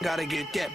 Gotta get that.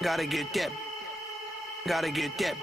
Gotta get that. Gotta get that.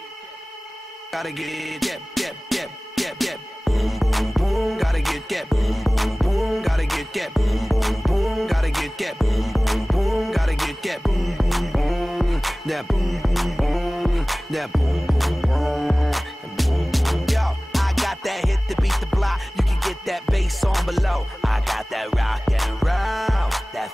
Gotta get that. That. That. That. That. Boom boom boom. Gotta get that. Boom boom boom. Gotta get that. Boom boom boom. Gotta get that. Boom boom boom. Gotta get that. Boom boom boom. That boom boom boom. That boom boom boom.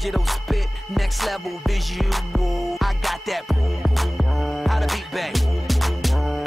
Digital spit, next level visual. I got that boom boom. How the beat bang?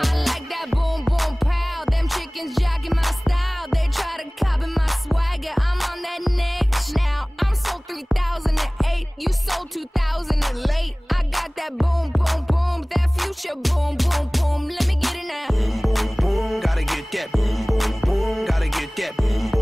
I like that boom boom pow. Them chickens jacking my style. They try to copy my swagger. I'm on that next now. I'm sold 3008. You sold 2000 and late. I got that boom boom boom. That future boom boom boom. Let me get it now. Boom boom boom. Gotta get that boom boom boom. Gotta get that boom.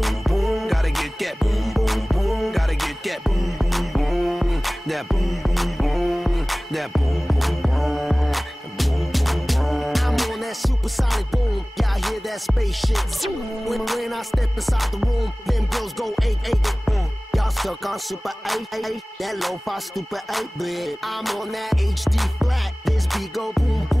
That boom boom boom. That boom boom boom. Boom boom boom. I'm on that supersonic boom. Y'all hear that spaceship zoom. When, when I step inside the room, them girls go 8 8. Mm. Y'all stuck on super 8 8. That low fi stupid 8 bit. I'm on that HD flat. This beat go boom boom.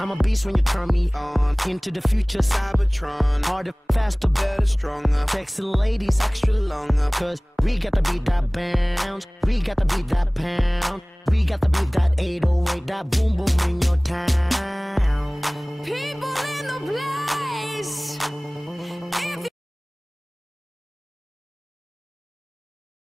I'm a beast when you turn me on. Into the future, Cybertron. Harder, faster, better, stronger. Texting ladies, extra longer. Cause we got to beat that bounce. We got to beat that pound. We got to beat that 808, that boom boom in your town.